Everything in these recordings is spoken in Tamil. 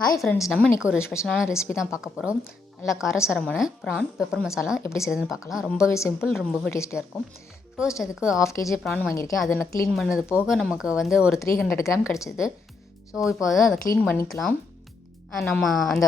ஹாய் ஃப்ரெண்ட்ஸ் நம்ம இன்றைக்கி ஒரு ஸ்பெஷலான ரெசிபி தான் பார்க்க போகிறோம் நல்லா காரசாரமான ப்ரான் பெப்பர் மசாலா எப்படி செய்யுதுன்னு பார்க்கலாம். ரொம்பவே சிம்பிள் ரொம்பவே டேஸ்டியாக இருக்கும். ஃபர்ஸ்ட் அதுக்கு ஆஃப் கேஜி ப்ரான் வாங்கியிருக்கேன். அதை நான் க்ளீன் பண்ணது போக நமக்கு வந்து ஒரு த்ரீ ஹண்ட்ரட் கிராம் கிடச்சிது. ஸோ இப்போ வந்து அதை க்ளீன் பண்ணிக்கலாம். நம்ம அந்த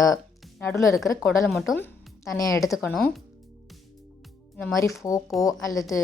நடுவில் இருக்கிற குடலை மட்டும் தனியாக எடுத்துக்கணும். இந்த மாதிரி ஃபோக்கோ அல்லது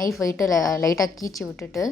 நைஃப் வைட்டு லைட்டாக கீச்சி விட்டுட்டு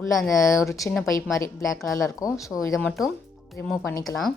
உள்ளே அந்த ஒரு சின்ன பைப் மாதிரி பிளாக் கலரில் இருக்கும். ஸோ இதை மட்டும் ரிமூவ் பண்ணிக்கலாம்.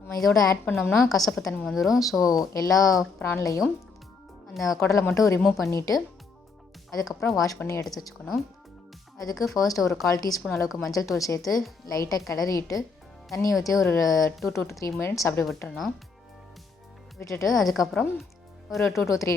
நம்ம இதோட ஆட் பண்ணோம்னா கசப்புத்தன்மை வந்துடும் ஸோ எல்லா ப்ரான்லேயும் அந்த குடலை மட்டும் ரிமூவ் பண்ணிவிட்டு அதுக்கப்புறம் வாஷ் பண்ணி எடுத்து வச்சுக்கணும். அதுக்கு ஃபர்ஸ்ட் ஒரு கால் டீஸ்பூன் அளவுக்கு மஞ்சள் தூள் சேர்த்து லைட்டாக கிளறிட்டு தண்ணி ஊற்றி ஒரு டூ டூ த்ரீ மினிட்ஸ் அப்படியே விட்டுறணும். விட்டுட்டு அதுக்கப்புறம் ஒரு டூ டூ த்ரீ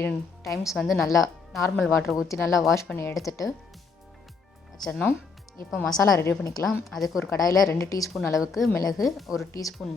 டைம்ஸ் வந்து நல்லா நார்மல் வாட்டர் ஊற்றி நல்லா வாஷ் பண்ணி எடுத்துட்டு வச்சிடணும். இப்போ மசாலா ரெடி பண்ணிக்கலாம். அதுக்கு ஒரு கடாயில் ரெண்டு டீஸ்பூன் அளவுக்கு மிளகு ஒரு டீஸ்பூன்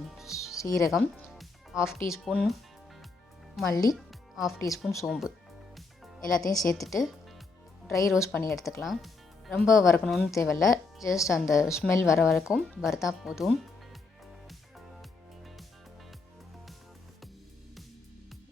சீரகம் ஆஃப் டீஸ்பூன் மல்லி ஆஃப் டீஸ்பூன் சோம்பு. எல்லாத்தையும் சேர்த்துட்டு ட்ரை ரோஸ்ட் பண்ணி எடுத்துக்கலாம். ரொம்ப வறுக்கணும்னு தேவையில்ல. ஜஸ்ட் அந்த ஸ்மெல் வர வரைக்கும் வறுத்தா போதும்.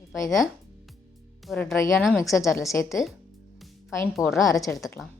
இப்போ இதை ஒரு ட்ரையான மிக்சர் ஜாரில் சேர்த்து ஃபைன் பவுடரை அரைச்சி எடுத்துக்கலாம்.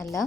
நல்லா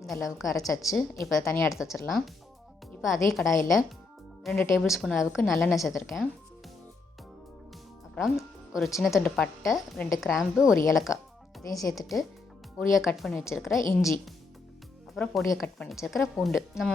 இந்த அளவுக்கு அரைச்சாச்சு. இப்போ தனியாக எடுத்து வச்சிடலாம். இப்போ அதே கடாயில் ரெண்டு டேபிள் ஸ்பூன் அளவுக்கு நல்லெண்ணெய் சேர்த்துருக்கேன். அப்புறம் ஒரு சின்ன துண்டு பட்டை ரெண்டு கிராம்பு ஒரு ஏலக்காய். அதையும் சேர்த்துட்டு பொடியாக கட் பண்ணி வச்சுருக்கிற இஞ்சி. அப்புறம் பொடியாக கட் பண்ணி வச்சுருக்கிற பூண்டு. நம்ம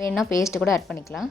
வேணால் பேஸ்ட்டு கூட ஆட் பண்ணிக்கலாம்.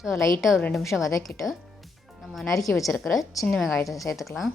ஸோ லைட்டாக ஒரு ரெண்டு நிமிஷம் வதக்கிட்டு நம்ம நறுக்கி வச்சுருக்கிற சின்ன வெங்காயத்தை சேர்த்துக்கலாம்.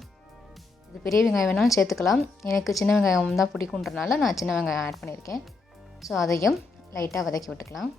இது பெரிய வெங்காயம் வேணாலும் சேர்த்துக்கலாம். எனக்கு சின்ன வெங்காயம் தான் பிடிக்குன்றனால நான் சின்ன வெங்காயம் ஆட் பண்ணியிருக்கேன். ஸோ அதையும் லைட்டாக வதக்கி விட்டுக்கலாம்.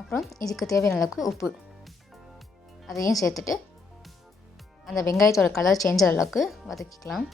அப்புறம் இதுக்கு தேவையான அளவுக்கு உப்பு. அதையும் சேர்த்துட்டு அந்த வெங்காயத்தோட கலர் சேஞ்ச் அளவுக்கு வதக்கிக்கலாம்.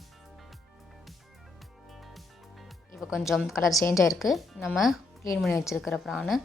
இப்போ கொஞ்சம் கலர் சேஞ்ச் ஆகிருக்கு நம்ம க்ளீன் பண்ணி வச்சுருக்கிற ப்ரானை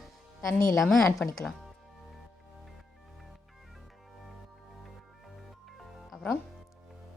தண்ணி இல்லாமல் ஆட் பண்ணிக்கலாம்.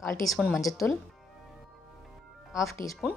கால் டீஸ்பூன் மஞ்சத்தூள் ஹாஃப் டீஸ்பூன்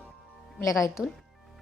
மிளகாய்த்தூள்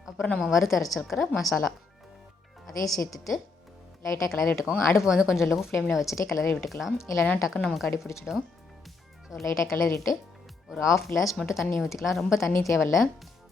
அப்புறம் நம்ம வறுத்து அரைச்சிருக்கிற மசாலா. அதையும் சேர்த்துட்டு லைட்டாக கிளறி விட்டுக்கோங்க அடுப்பு வந்து கொஞ்சம் லோ ஃப்ளேமில் வச்சுட்டே கிளறி விட்டுக்கலாம். இல்லைன்னா டக்குன்னு நமக்கு அடி பிடிச்சிடும். ஸோ லைட்டாக கிளறிட்டு ஒரு ஆஃப் கிளாஸ் மட்டும் தண்ணி ஊற்றிக்கலாம் ரொம்ப தண்ணி தேவையில்ல.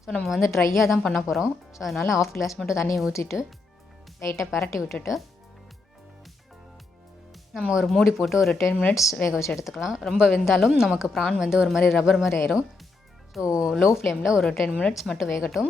ஸோ நம்ம வந்து ட்ரையாக தான் பண்ண போகிறோம் ஸோ அதனால் ஆஃப் கிளாஸ் மட்டும் தண்ணி ஊற்றிட்டு லைட்டாக பரட்டி விட்டுட்டு நம்ம ஒரு மூடி போட்டு ஒரு டென் மினிட்ஸ் வேக வச்சு எடுத்துக்கலாம். ரொம்ப வெந்தாலும் நமக்கு ப்ரான் வந்து ஒரு மாதிரி ரப்பர் மாதிரி ஆயிரும். ஸோ லோ ஃப்ளேமில் ஒரு டென் மினிட்ஸ் மட்டும் வேகட்டும்.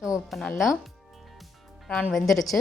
ஸோ இப்போ நல்லா ப்ரான் வெந்துடுச்சு.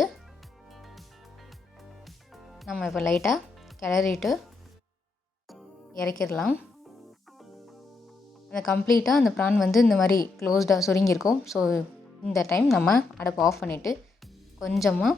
நம்ம இப்போ லைட்டாக கிளறிட்டு இறக்கிடலாம். அந்த கம்ப்ளீட்டாக அந்த ப்ரான் வந்து இந்த மாதிரி க்ளோஸ்டாக சுருங்கியிருக்கும். ஸோ இந்த டைம் நம்ம அடுப்பு ஆஃப் பண்ணிவிட்டு கொஞ்சமாக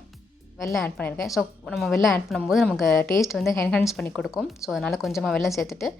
வெள்ளம் ஆட் பண்ணியிருக்கேன். ஸோ நம்ம வெள்ளம் ஆட் பண்ணும்போது நமக்கு டேஸ்ட் வந்து என்ஹான்ஸ் பண்ணி கொடுக்கும். ஸோ அதனால் கொஞ்சமாக வெள்ளம் சேர்த்துட்டு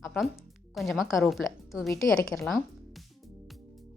அப்புறம் கொஞ்சமாக கருவேப்பிலை தூவிட்டு இறக்கிடலாம்.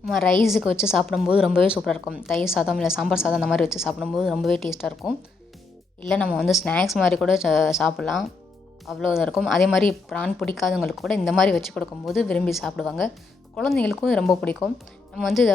நம்ம ரைஸுக்கு வச்சு சாப்பிடும்போது ரொம்பவே சூப்பராக இருக்கும். தயிர் சாதம் இல்லை சாம்பார் சாதம் அந்த மாதிரி வச்சு சாப்பிடும்போது ரொம்பவே டேஸ்ட்டாக இருக்கும். இல்லை நம்ம வந்து ஸ்நாக்ஸ் மாதிரி கூட ச- சாப்பிட்லாம். அவ்வளோ இதாக இருக்கும். அதே மாதிரி ப்ரான் பிடிக்காதவங்களுக்கு கூட இந்த மாதிரி வச்சு கொடுக்கும்போது விரும்பி சாப்பிடுவாங்க. குழந்தைங்களுக்கும் ரொம்ப பிடிக்கும். நம்ம வந்து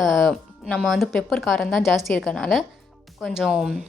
நம்ம வந்து பெப்பர் காரம் தான் ஜாஸ்தி இருக்கனால கொஞ்சம்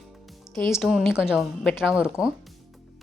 டேஸ்ட்டும் இன்னும் கொஞ்சம் பெட்டராகவும் இருக்கும்.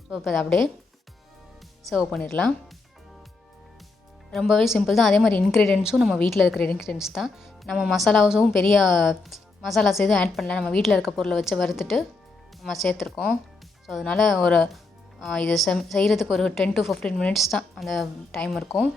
ஸோ இப்போ அதை அப்படியே சர்வ் பண்ணிடலாம். ரொம்பவே சிம்பிள் தான். அதே மாதிரி இன்க்ரீடியன்ஸும் நம்ம வீட்டில் இருக்கிற இன்க்ரீடியன்ஸ் தான். நம்ம மசாலாஸும் பெரிய மசாலாஸ் எதுவும் ஆட் பண்ணல. நம்ம வீட்டில் இருக்க பொருளை வச்சு வறுத்துட்டு நம்ம சேர்த்துருக்கோம். ஸோ அதனால் ஒரு இது செம் செய்கிறதுக்கு ஒரு டென் டு ஃபிஃப்டீன் மினிட்ஸ் தான் அந்த டைம் இருக்கும்.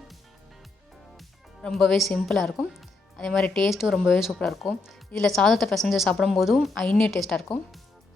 ரொம்பவே சிம்பிளாக இருக்கும். அதே மாதிரி டேஸ்ட்டும் ரொம்பவே சூப்பராக இருக்கும். இதில் சாதத்தை பிசைஞ்சு சாப்பிடும்போதும் இன்னும் டேஸ்ட்டாக இருக்கும்.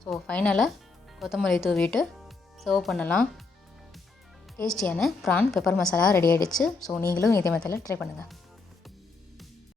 ஸோ ஃபைனலாக கொத்தமல்லி தூவிட்டு சர்வ் பண்ணலாம். டேஸ்டியான ப்ரான் பெப்பர் மசாலா ரெடி ஆகிடுச்சு ஸோ நீங்களும் இதே மெத்தடில் ட்ரை பண்ணுங்கள்